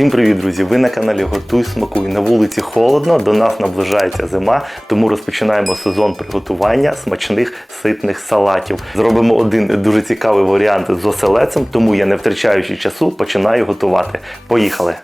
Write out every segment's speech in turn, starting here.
Всім привіт, друзі! Ви на каналі Готуй Смакуй. На вулиці холодно, до нас наближається зима, тому розпочинаємо сезон приготування смачних ситних салатів. Зробимо один дуже цікавий варіант з оселецем, тому я не втрачаючи часу починаю готувати. Поїхали!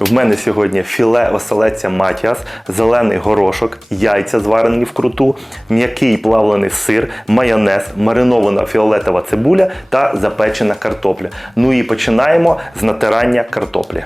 В мене сьогодні філе оселедця Матіас, зелений горошок, яйця зварені вкруту, м'який плавлений сир, майонез, маринована фіолетова цибуля та запечена картопля. Ну і починаємо з натирання картоплі.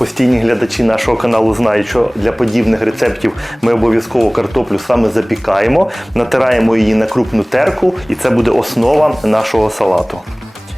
Постійні глядачі нашого каналу знають, що для подібних рецептів ми обов'язково картоплю саме запікаємо, натираємо її на крупну терку, і це буде основа нашого салату.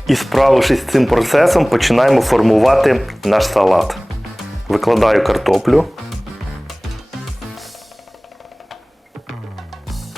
І справившись з цим процесом, починаємо формувати наш салат. Викладаю картоплю.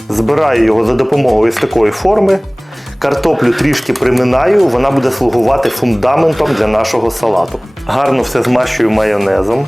Збираю його за допомогою ось такої форми. Картоплю трішки приминаю, вона буде слугувати фундаментом для нашого салату. Гарно все змащую майонезом.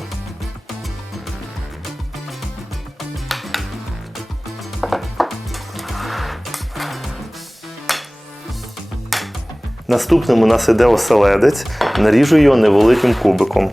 Наступним у нас іде оселедець, наріжу його невеликим кубиком.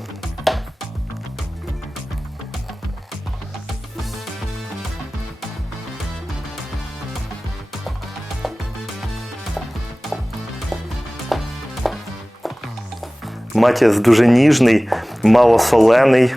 Матіас дуже ніжний, малосолений.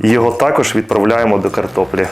Його також відправляємо до картоплі.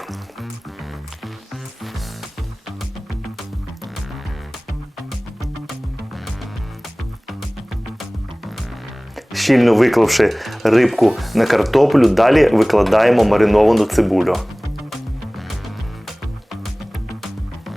Щільно виклавши рибку на картоплю, далі викладаємо мариновану цибулю.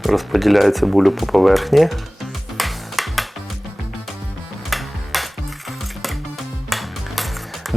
Розподіляю цибулю по поверхні.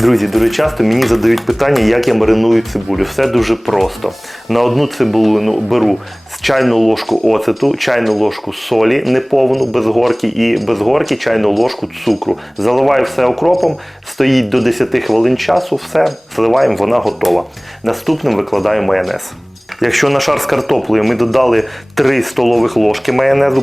Друзі, дуже часто мені задають питання, як я мариную цибулю. Все дуже просто. На одну цибулину беру чайну ложку оцету, чайну ложку солі неповну, без горки, і без горки чайну ложку цукру. Заливаю все окропом, стоїть до 10 хвилин часу, все, зливаємо, вона готова. Наступним викладаю майонез. Якщо на шар з картоплею ми додали 3 столових ложки майонезу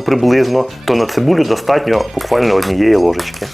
приблизно, то на цибулю достатньо буквально однієї ложечки.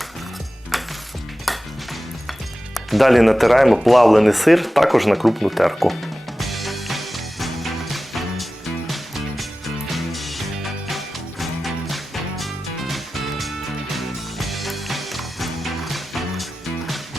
Далі натираємо плавлений сир також на крупну терку.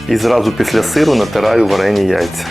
І зразу після сиру натираю варені яйця.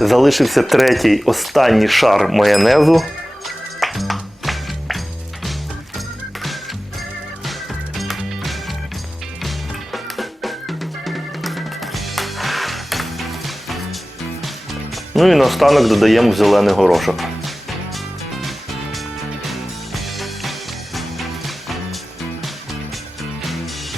Залишився третій останній шар майонезу. Ну і наостанок додаємо зелений горошок.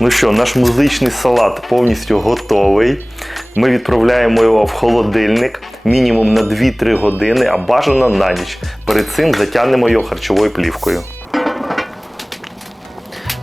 Ну що, наш музичний салат повністю готовий. Ми відправляємо його в холодильник мінімум на 2-3 години, а бажано на ніч. Перед цим затягнемо його харчовою плівкою.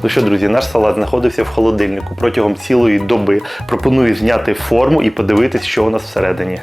Ну що, друзі, наш салат знаходився в холодильнику протягом цілої доби. Пропоную зняти форму і подивитись, що у нас всередині.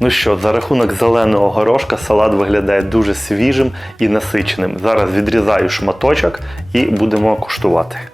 Ну що, за рахунок зеленого горошка салат виглядає дуже свіжим і насиченим. Зараз відрізаю шматочок і будемо куштувати.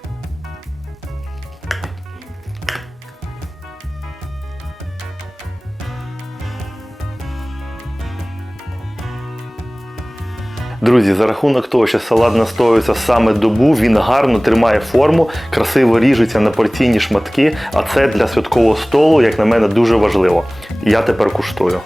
Друзі, за рахунок того, що салат настоюється саме добу, він гарно тримає форму, красиво ріжеться на порційні шматки, а це для святкового столу, як на мене, дуже важливо. Я тепер куштую.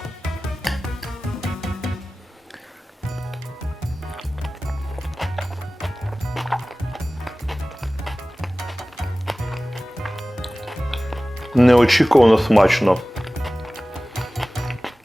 Неочікувано смачно.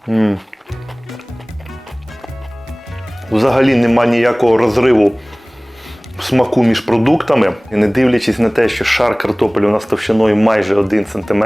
М. Взагалі нема ніякого розриву смаку між продуктами. І не дивлячись на те, що шар картоплі у нас товщиною майже 1 см,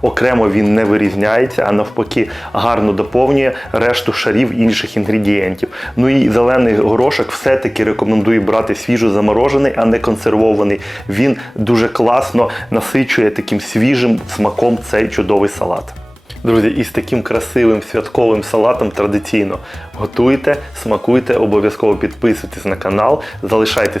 окремо він не вирізняється, а навпаки гарно доповнює решту шарів інших інгредієнтів. Ну і зелений горошок все-таки рекомендую брати свіжо заморожений, а не консервований. Він дуже класно насичує таким свіжим смаком цей чудовий салат. Друзі, і з таким красивим святковим салатом традиційно готуйте, смакуйте, обов'язково підписуйтесь на канал, залишайте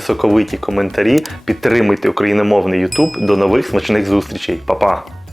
соковиті коментарі, підтримуйте україномовний YouTube. До нових смачних зустрічей. Па-па!